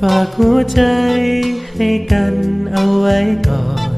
ฝากหัวใจให้กันเอาไว้ก่อน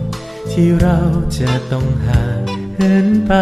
ที่เราจะต้องห่างเหินไป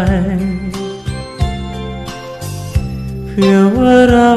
เพื่อว่าเรา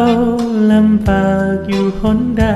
ลำบากอยู่หนใด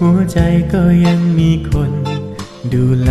หัวใจก็ยังมีคนดูแล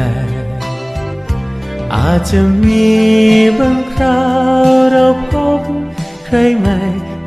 อาจจะมีบางคราวเราพบใครใหม่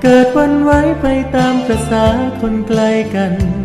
เกิดวันไหว้ไปตามประษาคนไกลกัน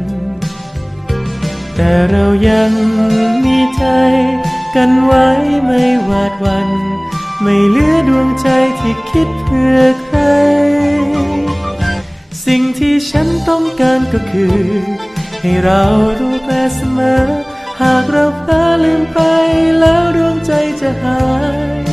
แต่เรายังมีใจกันไว้ไม่หวาดวัน ไม่เหลือดวงใจที่คิดเพื่อใคร สิ่งที่ฉันต้องการก็คือ ให้เรารู้แปเสมอ หากเราเพลอลืมไปแล้วดวงใจจะหาย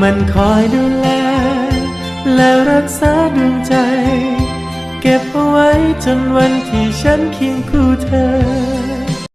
มันคอยดูแล แล้วรักษาดวงใจ จนวันที่ฉันเคียงคู่เธอ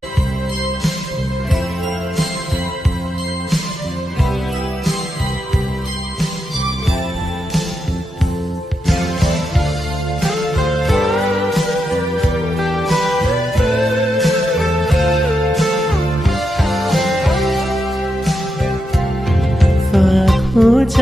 ฝากหัวใจ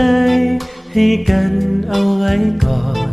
ให้กันเอาไว้ก่อน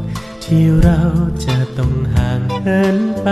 ที่เราจะต้องห่างเหินไป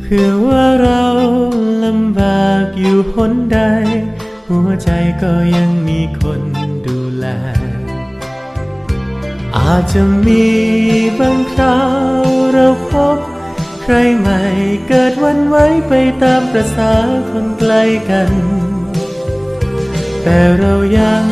เพื่อว่าเราลำบากอยู่หนใด หัวใจก็ยังมีคนดูแล อาจจะมีบางคราวเราพบ ใครใหม่เกิดวันไว้ไปตามประษาคนไกลกัน แต่เรายัง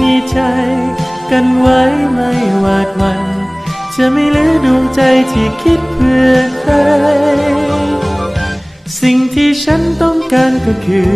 มีใจ กันไว้ไม่หวาดวัน จะไม่ลือดวงใจที่คิดเพื่อใคร สิ่งที่ฉันต้องการก็คือ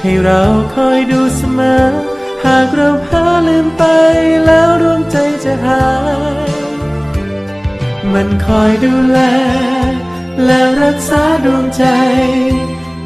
ให้เราคอยดูเสมอ หากเราพ้อลืมไปแล้วดวงใจจะหาย มันคอยดูแล แล้วรักษาดวงใจ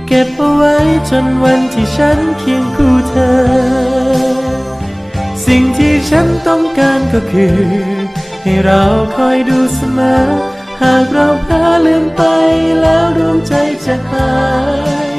เก็บเอาไว้จนวันที่ฉันเคียง ต้องการก็คือ ให้เราคอยดูเสมอ หากเราเพ้อลืมไปแล้วดวงใจจะหาย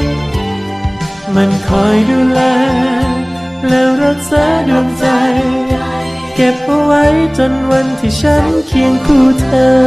มันคอยดูแล แล้วรักษาดวงใจ เก็บเอาไว้จนวันที่ฉันเคียงคู่เธอ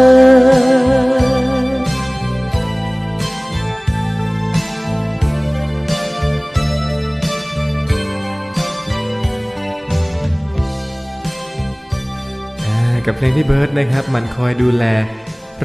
กับเพลงที่เบิร์ดนะครับ มันคอยดูแล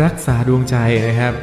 รักษาดวงใจนะครับ